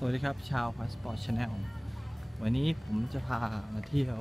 สวัสดีครับ ชาว Passport Channel วันนี้ผมจะพามาเที่ยว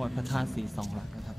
วัดพระธาตุศรีสองรักนะครับ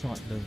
จังหวัดเลย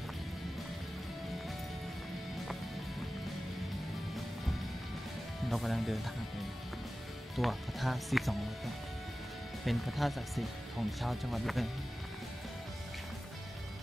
เรากำลังเดินทางไปตัวพระธาตุศรีสองรักเป็นพระธาตุศักดิ์สิทธิ์ของชาวจังหวัดเลย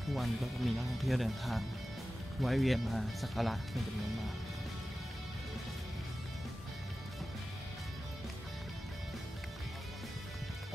ทุกวันก็มีนักท่องเที่ยวเดินทางแวะเวียนมาสักการะเป็นจำนวนมาก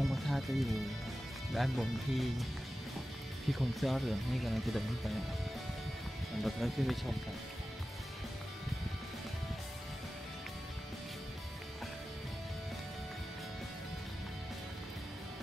องค์พระธาตุจะอยู่ด้านบนที่ที่คนเสื้อเหลืองนี่กำลังจะเดินขึ้นไปครับเราจะขึ้นไปชมกัน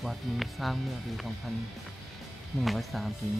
วัดนี้สร้างเมื่อปี 2103 ถึง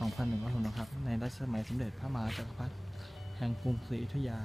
2106นะครับ ในรัชสมัยสมเด็จพระมหาจักรพรรดิแห่งกรุงศรีอยุธยา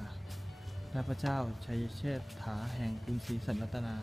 และพระเจ้าชัยเชษฐาแห่งกรุงศรีสันรัตนา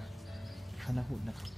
คณะหุดนะครับ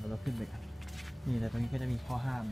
เดี๋ยวเราขึ้นไปกันนี่แต่ตรงนี้ก็จะมีข้อห้าม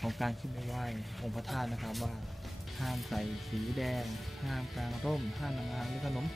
ของการขึ้นไปไหว้องค์พระธาตุนะครับว่าห้ามใส่สีแดง ห้ามกลางร่ม ห้ามนางงามหรือขนม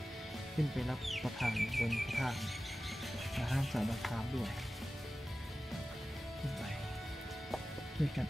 ขึ้นไปรับประทานบนพระธาตุและห้ามใส่รองเท้ด้วยขึ้นไปด้วยกัน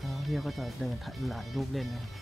ท่องเที่ยวก็จะเดินถ่ายหลายรูปเล่นนะครับ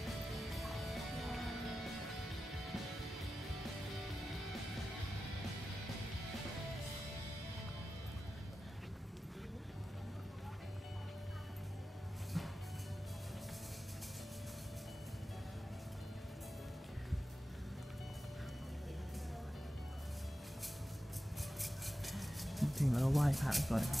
ถึงแล้วเราไหว้พระก่อนครับ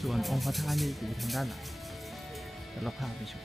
ส่วนองค์พระธาตุนี่อยู่ทางด้านหลังเดี๋ยวเราพาไปชม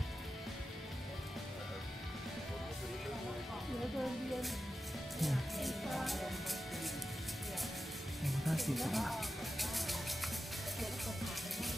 องค์พระธาตุสีสองหลัก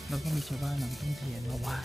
แล้วก็มีชาวบ้านนำต้นเทียนมาไหว้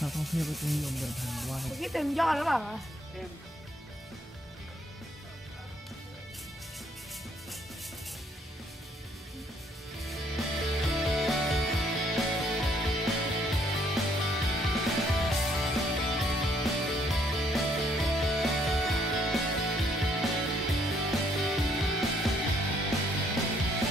นักท่องเที่ยวก็จะนิยมเดินทางมาไหว้ เมื่อกี้เต็มยอดแล้วเปล่าเต็ม